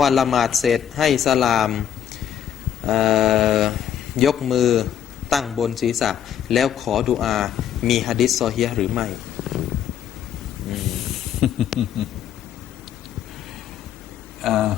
ว่าละหมาดเสร็จให้สลามเอ่อยกมือตั้งบนศีรษะ แล้วขอดุอา มีฮะดิษซอเฮียะห์หรือไม่เอ่อ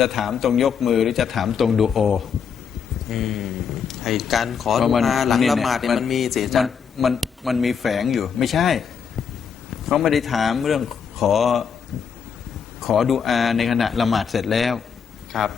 จะถามตรงยกมือหรือจะถามตรงดูโออืมไอการขอเพดุราะมันอาหลังนี่ละเนี่ยหมาดเนี่ยมันมันมีเสียมัจันดมันมันมีแฝงอยู่ ไม่ใช่เขาไม่ได้ถามเรื่องขอ ขอดูอาในขณะละหมาดเสร็จแล้ว ครับ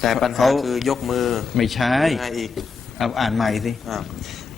แต่ปัญหาเขา คือยกมือไม่ใช่ยังไงอีกเอาอ่านใหม่สิอ้าว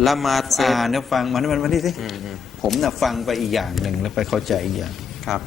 ละหมาดเสร็จอ่านแล้วฟังมันมันมันนี่สิอืมอืมผมน่ะฟังไปอีกอย่างหนึ่งแล้วไปเข้าใจอีกอย่างครับ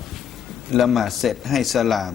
ละหมาดเสร็จให้สลาม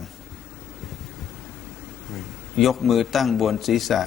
ยกมือตั้งบนศีรษะ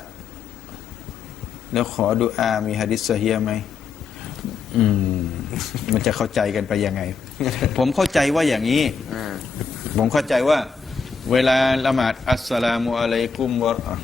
แล้วขอดูอามีฮะดิษซอฮียะห์ไหมอืม มันจะเข้าใจกันไปยังไง ผมเข้าใจว่าอย่างนี้อ่า ผมเข้าใจว่า เวลาละหมาดอัสสลามุอะลัยกุมวะอะ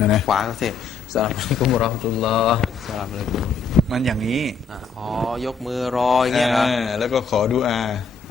นั่นนะขวาก็เสร็จสลามอะลัยกุมวะเราะห์มะตุลลอฮ์สลามอะลัยกุมมันอย่างนี้อ่าอ๋อยกมือรออย่างเงี้ยนะอ่าแล้วก็ขอดูอา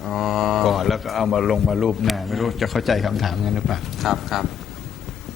อ๋อก่อนแล้วก็เอามาลงมารูปหน้า ไม่รู้จะเข้าใจคำถามงั้นหรือเปล่าครับครับ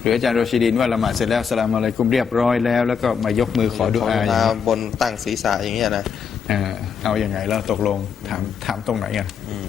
หรืออาจารย์โรชิดินว่าละหมาดเสร็จแล้วสลามอะไรกุมเรียบร้อยแล้ว แล้วก็มายกมือขอดูอาอย่างนี้บนตั้งศีรษะอย่างเงี้ยนะเออเอาอย่างไงแล้วตกลงถามถามตรงไหนกันอืมอะ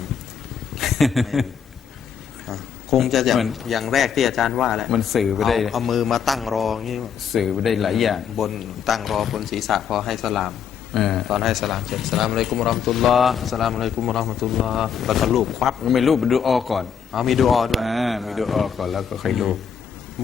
คงจะอย่างมัน อย่างแรกที่อาจารย์ว่าแหละมันสื่อไปเอาได้เอามือมาตั้งรออย่างงี้สื่อไปได้หลายอย่างบนตั้งรอบนศีรษะพอให้สลาม เออตอนให้สลามเสร็จสลามอะลัยกุมวะเราะห์มะตุลลอฮ์สลามอะลัยกุมวะเราะห์มะตุลลอฮ์แล้วก็รูปควับก็ไม่รูปดูออก่อนเอามีดูออด้วย อ่ามีดูออก่อนแล้วก็ค่อยรูป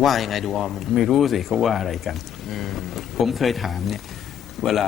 ว่ายังไงดูออมันไม่รู้สิเขาว่าอะไรกัน อืมผมเคยถามเนี่ย เวลา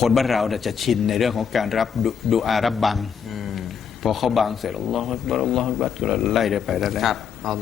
คนบ้านเราเนี่ยจะชินในเรื่องของการรับดูดูอารับบัง อืม พอเขาบังเสร็จอัลลอฮฺอักบัรอัลลอฮฺอักบัรก็ไล่ได้ไปแล้วนะครับเอา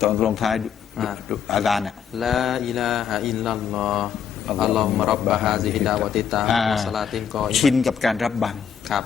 ตอนลงท้ายดูอ่าดูอาซานอะลาอิลาฮะอิลลัลลอฮ์อัอัลลลลออฮุฮุมะมะรัรับบบบะะฮาฮาซิซิฮิฮิดาดาวะะติติตาตาวะสลาตินกออิมะชินกับการรับบังครับ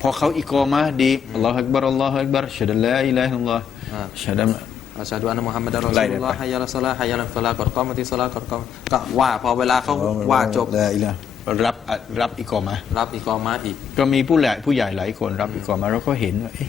พอเขาอิกอมาดีอัลลอฮฺอักบัรอัลลอฮฺอักบัรชัดละอิลาฮะอิลลัลลอฮฺอ่าชัดละอัชฮะดุอันนะมุฮัมมัดอัลรอไล่ซูได้ลุลลอฮ์ไปฮัยยัลศอลาฮ์ฮัยยัลฟะลากอดกอมะติศอลากอดกอมก็ว่าพอเวลาเขาว่าจบละอิลาฮะ รับรับอิกอมารับอีกอมาอีก ก็มีผู้ใหญ่ผู้ใหญ่หลายคนรับอิกอมาแล้วก็เห็นว่าเอ๊ะ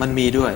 มันมีด้วย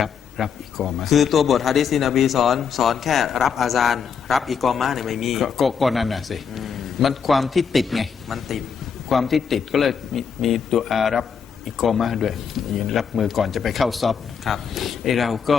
รับรับอิกอมา คือตัวบทฮะดิษที่นบีสอนสอนแค่รับอาซานรับอีกอมาเนี่ยไม่มีก็ก็ก็นั่นน่ะสิอืมมันความที่ติดไง มันติด ความที่ติดก็เลยมีมีตัวอารับอิกอมาด้วยยืนรับมือก่อนจะไปเข้าซอบครับไอเราก็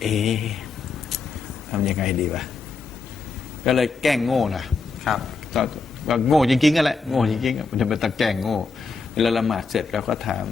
เอ๊ะทำยังไงดีวะก็เลยแกล้งโง่นะครับตอนว่า โง่จริงๆกันแหละโง่จริงๆอะมันจะเป็นตะแกล้งโง่เวลาละหมาดเสร็จเราก็ถาม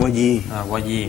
ว่ายีอ่าวายี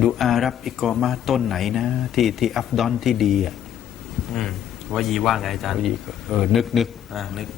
ดูอารับอิกอมาต้นไหนนะ ที่ที่อัฟดอนที่ดีอะอืมวายีว่าไงอาจารย์ว่ายีก็เออนึกนึกอ่านึก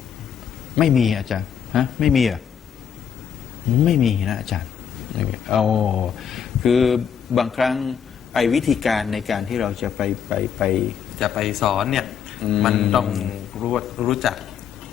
ไม่มีอาจารย์ฮะ ไม่มีเหรอะไม่มีนะอาจารย์เอาคือบางครั้งไอ้วิธีการในการที่เราจะไปไปไป จะไปสอนเนี่ยอืมมันต้องรู้รู้จัก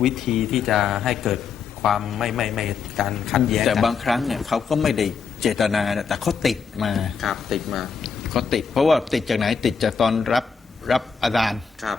วิธีที่จะให้เกิดความไม่ไม่ไม่การขัดแย้งแต่กันบางครั้งเนี่ยเขาก็ไม่ได้เจตนานะแต่เขาติดมาครับติดมาเขาติด เพราะว่าติดจากไหนติดจากตอนรับรับอาจารย์ครับ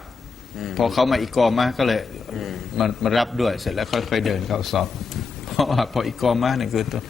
มพอเขามาอีกอมาก็เลยอืมมันมารับด้วยเสร็จแล้วค่อยๆเดินเข้าซอบเพราะว่าพออีกอมาเนี่ยคือต้อง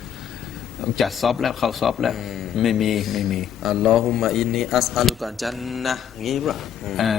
ต้องจัดซอบแล้วเข้าซอบแล้ว ไม่มีไม่มีอัลลอฮุมะอินนีอัสอัลุกันจันนะอย่างงี้ป่ะอืมอ่า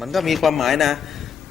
มันก็มีความหมายนะอ่า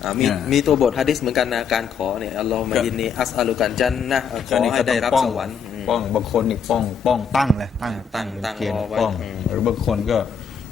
มีอ่ามีมีตัวบทฮะดิษเหมือนกันนะการขอเนี่ยอัลลอฮุมะอินนีอัสอัลุกันจันนะขอให้ได้รับสวรรค์อืมป้องบางคนนี่ป้องป้องตั้งเลยตั้งตั้งตั้งเทียนรอไว้ป้องอืมหรือบางคนก็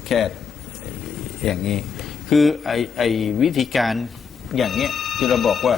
แค่อย่างนี้ คือไอไอวิธีการอย่างเนี้ยที่เราบอกว่า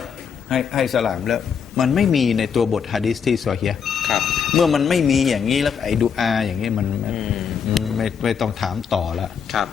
ให้ให้สลามแล้ว มันไม่มีในตัวบทฮะดิษที่ซอเฮียห์ครับ เมื่อมันไม่มีอย่างนี้แล้วไอ้ดูอาอย่างนี้มันมันอืมมันไม่ไม่ต้องถามต่อละครับ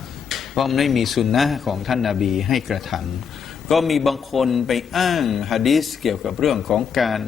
เพราะมันไม่มีสุนนะของท่านนาบีให้กระทำ ก็มีบางคนไปอ้างฮะดิษเกี่ยวกับเรื่องของการ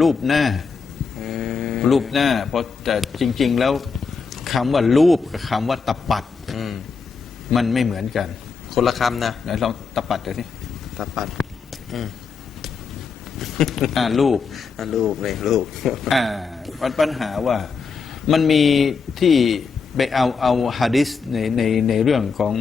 รูปหน้าอืมรูปหน้า เพราะแต่จริง ๆ แล้วคำว่ารูปกับคำว่าตะปัดอืมมันไม่เหมือนกันคนละคำนะไหนลองตะปัดดูสิตาปัดอืมอ่ารูปอะลูกเลยลูกอ่าปัญปัญหาว่า มันมีที่ไปเอาเอาฮะดิษในในในเรื่องของ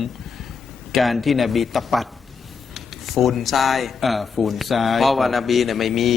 การที่นบีตะปัด ฝุ่นทรายอ่าฝุ่นทรายเพราะว่านบีเนี่ยไม่มี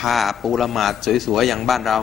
ผ้าปูละหมาดสวยๆอย่างบ้านเรา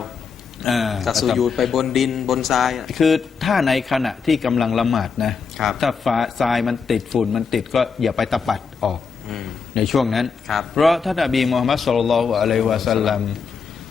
อ่ากับสุญูดไปบนดินบนทรายอะ คือถ้าในขณะที่กำลังละหมาดนะครับ ถ้าฟ้าทรายมันติดฝุ่นมันติดก็อย่าไปตะปัดออก อืม ในช่วงนั้น ครับเพราะท่านอบีมูฮัมมัดสุลลัลลอฮุอะลัยฮิวะสัลลัม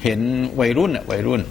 เห็นวัยรุ่นอะวัยรุ่น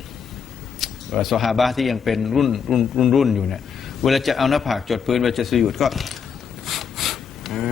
ว่าซอฮาบะห์ที่ยังเป็นรุ่นรุ่นรุ่นรุ่นอยู่เนี่ยเวลาจะเอาหน้าผากจดพื้นเวลาจะสุญูดก็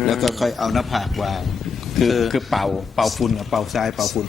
แล้วก็ค่อยเอาหน้าผากวางคือคือคือเป่าเป่าฝุ่นกับเป่าทรายเป่าฝุ่น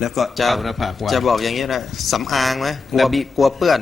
แล้วก็จะเอาหน้าผากวางจะบอกอย่างนี้นะสำอางไหมกลัวนบีกลัวเปื้อน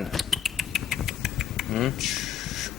อืม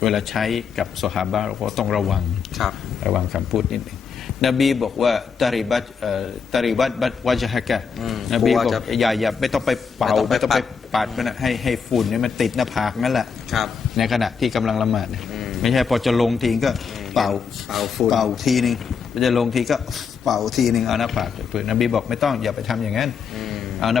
เวลาใช้กับซอฮาบะห์เราก็ต้องระวังครับ ระวังคำพูดนิดหนึงนบีบอกว่าตาริบัตเอ่อตาริบัตบัตวะจฮะกะอืมนบีกลัวบอกจะอย่าอย่าไม่ต้องไปเป่าไม่ไม่ต้ต้อองงไปไปปัดมันนะให้ให้ฝุ่นเนี่ยมันติดหน้าผากนั่นแหละครับในขณะที่กำลังละหมาดเนี่ยอืมไม่ใช่พอจะลงทีก็ เป่าเป่าฝุ่นเป่าทีนึงพอจะลงทีก็เป่าทีนึงเอาหน้าผากเปืนนบีบอกไม่ต้องอย่าไปทำอย่างนั้นอืมเอาหน้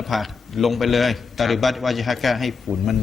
าผากลงไปเลยตาริบัตวะจฮะกะให้ฝุ่นมัน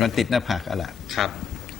มันติดหน้าผากอะไรครับ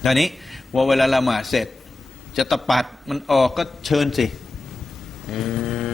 ทีนี้ว่าเวลาละหมาดเสร็จ จะตะปัดมันออกก็เชิญสิอืม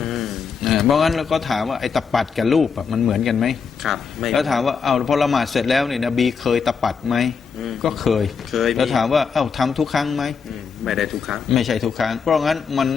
อ่าเพราะงั้นเราก็ถามว่าไอ้ตะปัดกับรูปอะมันเหมือนกันไหมครับ ไม่ แล้วถามว่าเอาพอละหมาดเสร็จแล้วเนี่ยนบีเคยตะปัดไหมอืมก็เคยเคยมี แล้วถามว่าเอ้าทำทุกครั้งไหม อืมไม่ได้ทุกครั้ง ไม่ใช่ทุกครั้ง เพราะงั้นมัน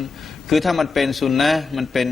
คือถ้ามันเป็นซุนนะห์มันเป็น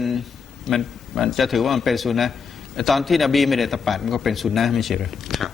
มันมันจะถือว่ามันเป็นซุนนะห์แต่ตอนที่นบีไม่ได้ตะปัดมันก็เป็นซุนนะห์ไม่ใช่เหรอครับ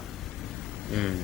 อืม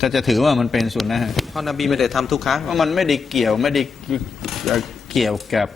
ถ้าจะถือว่ามันเป็นซุนนะห์เพราะนบีไม่ได้ทำทุกครั้งว่ามันไม่ได้เกี่ยวไม่ได้เกี่ยวกับ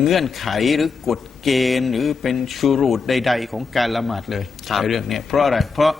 เงื่อนไขหรือกฎเกณฑ์ หรือเป็นชูรูดใด ๆ ของการละหมาดเลยครับ ในเรื่องเนี้ยเพราะอะไรเพราะ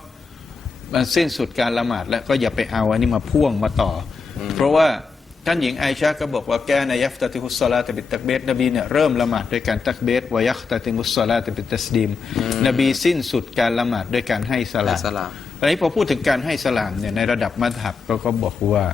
มันสิ้นสุดการละหมาดแล้วก็อย่าไปเอาอันนี้มาพ่วงมาต่ออเพราะว่าท่านหญิงไอชาก็บอกว่าแกนยัฟตะติฮุสซาลาตบิตตักเบตนบีเนี่ยเริ่มละหมาดด้วยการตักเบตวายัคตะติมุสซาลาตบิตตัสดีมนบีสิ้นสุดการละหมาดด้วยการให้สลาให้มสลาม ตอนนี้พอพูดถึงการให้สลามเนี่ยในระดับมัธยับเราก็บอกว่า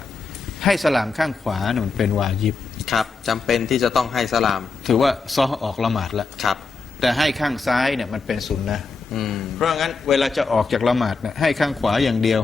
ให้สลามข้างขวาเนี่ยมันเป็นวาญิบ ครับจำเป็นที่จะต้องให้สลาม ถือว่าซอออกละหมาดแล้วครับ แต่ให้ข้างซ้ายเนี่ยมันเป็นสุนนะห์อืม เพราะงั้นเวลาจะออกจากละหมาดเนี่ยให้ข้างขวาอย่างเดียว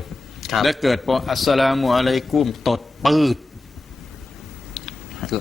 ครับ และเกิดพออัสสลามุอะลัยกุมตดปืด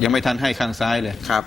ยังไม่ทันให้ข้างซ้ายเลย ครับ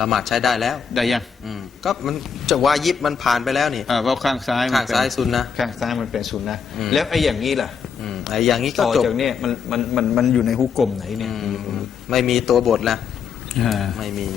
ละหมาดใช้ได้แล้ว ได้ยังอืมก็มันจะวายิบมันผ่านไปแล้วนี่ อ่าเพราะข้างซ้ายมันข้างเป็นซ้ายซุนนะข้างซ้ายมันเป็นสุนนะห์อืมแล้วไอ้อย่างนี้ล่ะ อืมไอ้อย่างนี้ก็ต่อจบ จากเนี้มันมันมันมันอยู่ในฮุกกลมไหนเนี่ย อืม ไม่มีตัวบทแล้วอ่า ไม่มี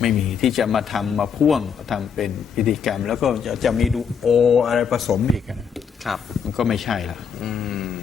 ไม่มีที่จะมาทำมาพ่วงทำเป็นพิธีกรรม แล้วก็จะจะมีดูโออะไรผสมอีกอะครับ มันก็ไม่ใช่ละอืม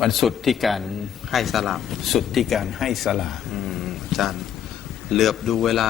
มันสุดที่การให้สลามสุดที่การให้สลา อืมอาจารย์เหลือบดูเวลา